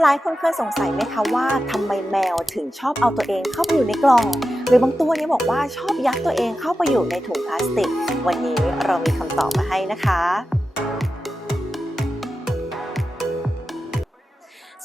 หลายคนเคยสงสัยไหมคะว่าทำไมแมวถึงชอบเอาตัวเองเข้าไปอยู่ในกล่อง หรือบางตัวเนี่ยบอกว่าชอบยัดตัวเองเข้าไปอยู่ในถุงพลาสติก วันนี้เรามีคำตอบมาให้นะคะ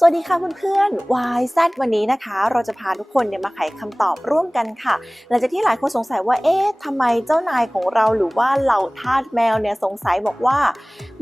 สวัสดีค่ะเพื่อนๆ YZ วันนี้นะคะ เราจะพาทุกคนเนี่ยมาไขคำตอบร่วมกันค่ะ หลังจากที่หลายคนสงสัยว่า เอ๊ะทำไมเจ้านายของเราหรือว่าเหล่าทาสแมวเนี่ยสงสัยบอกว่า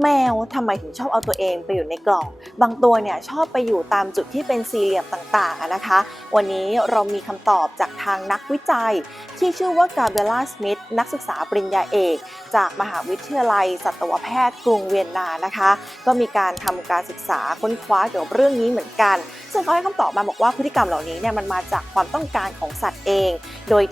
แมวทำไมถึงชอบเอาตัวเองไปอยู่ในกล่อง บางตัวเนี่ยชอบไปอยู่ตามจุดที่เป็นสี่เหลี่ยมต่างๆนะคะ วันนี้เรามีคำตอบจากทางนักวิจัย ที่ชื่อว่ากาเบล่าสมิธนักศึกษาปริญญาเอก จากมหาวิทยาลัยสัตวแพทย์กรุงเวียนนานะคะ ก็มีการทำการศึกษาค้นคว้าเกี่ยวกับเรื่องนี้เหมือนกัน ซึ่งเขาให้คำตอบมาบอกว่าพฤติกรรมเหล่านี้เนี่ยมันมาจากความต้องการของสัตว์เอง โดย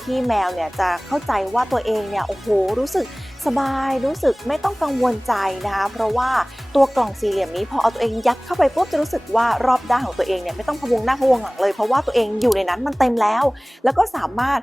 ที่แมวเนี่ยจะเข้าใจว่าตัวเองเนี่ยโอ้โหรู้สึกสบายรู้สึกไม่ต้องกังวลใจนะคะเพราะว่า ตัวกล่องสี่เหลี่ยมนี้พอเอาตัวเองยัดเข้าไปปุ๊บจะรู้สึกว่ารอบด้านของตัวเองเนี่ยไม่ต้องพะวงหน้าพะวงหลังเลย เพราะว่าตัวเองอยู่ในนั้นมันเต็มแล้ว แล้วก็สามารถ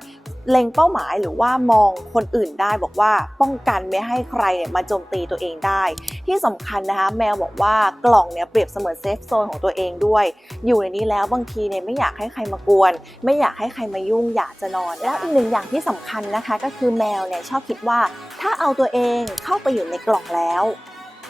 เล็งเป้าหมายหรือว่ามองคนอื่นได้บอกว่าป้องกันไม่ให้ใครเนี่ยมาโจมตีตัวเองได้ ที่สำคัญนะคะแมวบอกว่ากล่องเนี่ยเปรียบเสมือนเซฟโซนของตัวเองด้วย อยู่ในนี้แล้วบางทีเนี่ยไม่อยากให้ใครมากวน ไม่อยากให้ใครมายุ่งอยากจะนอน แล้วอีกหนึ่งอย่างที่สำคัญนะคะ ก็คือแมวเนี่ยชอบคิดว่าถ้าเอาตัวเองเข้าไปอยู่ในกล่องแล้ว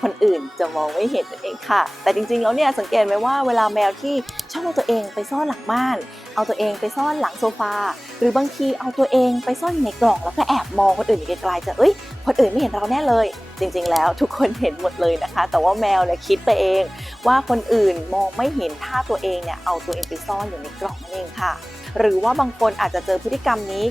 คนอื่นจะมองไม่เห็นนั่นเองค่ะ แต่จริงๆแล้วเนี่ยสังเกตไหมว่าเวลาแมวที่ชอบเอาตัวเองไปซ่อนหลังบ้าน เอาตัวเองไปซ่อนหลังโซฟา หรือบางทีเอาตัวเองไปซ่อนในกล่องแล้วก็แอบมองคนอื่นอยู่ไกลๆจะเอ้ยคนอื่นไม่เห็นเราแน่เลย จริงๆแล้วทุกคนเห็นหมดเลยนะคะ แต่ว่าแมวเนี่ยคิดไปเอง ว่าคนอื่นมองไม่เห็นถ้าตัวเองเนี่ยเอาตัวเองไปซ่อนอยู่ในกล่องนั่นเองค่ะ หรือว่าบางคนอาจจะเจอพฤติกรรมนี้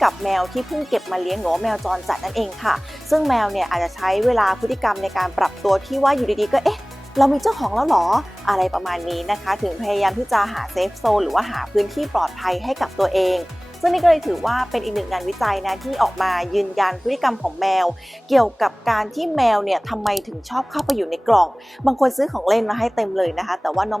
กับแมวที่เพิ่งเก็บมาเลี้ยงหรือแมวจรจัดนั่นเองค่ะ ซึ่งแมวเนี่ยอาจจะใช้เวลาพฤติกรรมในการปรับตัวที่ว่าอยู่ดีๆก็เอ๊ะเรามีเจ้าของแล้วหรอ อะไรประมาณนี้นะคะ ถึงพยายามที่จะหาเซฟโซนหรือว่าหาพื้นที่ปลอดภัยให้กับตัวเอง ซึ่งนี่ก็เลยถือว่าเป็นอีกหนึ่งงานวิจัยนะที่ออกมายืนยันพฤติกรรมของแมว เกี่ยวกับการที่แมวเนี่ยทำไมถึงชอบเข้าไปอยู่ในกล่อง บางคนซื้อของเล่นมาให้เต็มเลยนะคะ แต่ว่าน้อง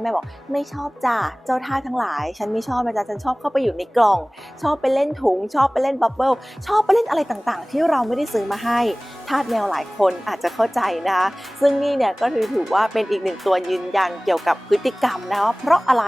แม่บอกไม่ชอบจ้าเจ้าท่าทั้งหลาย ฉันไม่ชอบนะจ๊ะฉันชอบเข้าไปอยู่ในกล่อง ชอบไปเล่นถุง ชอบไปเล่นบับเบิลชอบไปเล่นอะไรต่างๆ ที่เราไม่ได้ซื้อมาให้ทาสแมวหลายคนอาจจะเข้าใจนะคะซึ่งนี่เนี่ยก็ถือถือว่าเป็นอีกหนึ่งตัวยืนยันเกี่ยวกับพฤติกรรมนะว่าเพราะอะไร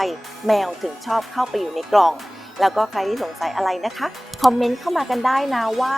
แมวถึงชอบเข้าไปอยู่ในกล่อง แล้วก็ใครที่สงสัยอะไรนะคะ คอมเมนต์เข้ามากันได้นะว่า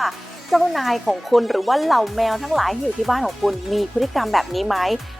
เจ้านายของคุณหรือว่าเหล่าแมวทั้งหลายที่อยู่ที่บ้านของคุณมีพฤติกรรมแบบนี้ไหม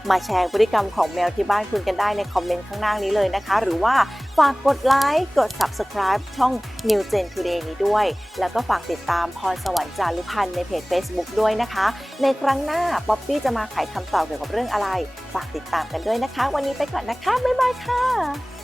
มาแชร์พฤติกรรมของแมวที่บ้านคุณกันได้ในคอมเมนต์ข้างล่างนี้เลยนะคะ หรือว่าฝากกดไลค์กด subscribe ช่อง New Gen Today นี้ด้วย แล้วก็ฝากติดตามพรสวรรค์จารุพันธ์ในเพจ Facebook ด้วยนะคะ ในครั้งหน้าป๊อปปี้จะมาไขคำตอบเกี่ยวกับเรื่องอะไร ฝากติดตามกันด้วยนะคะ วันนี้ไปก่อนนะคะบ๊ายบายค่ะ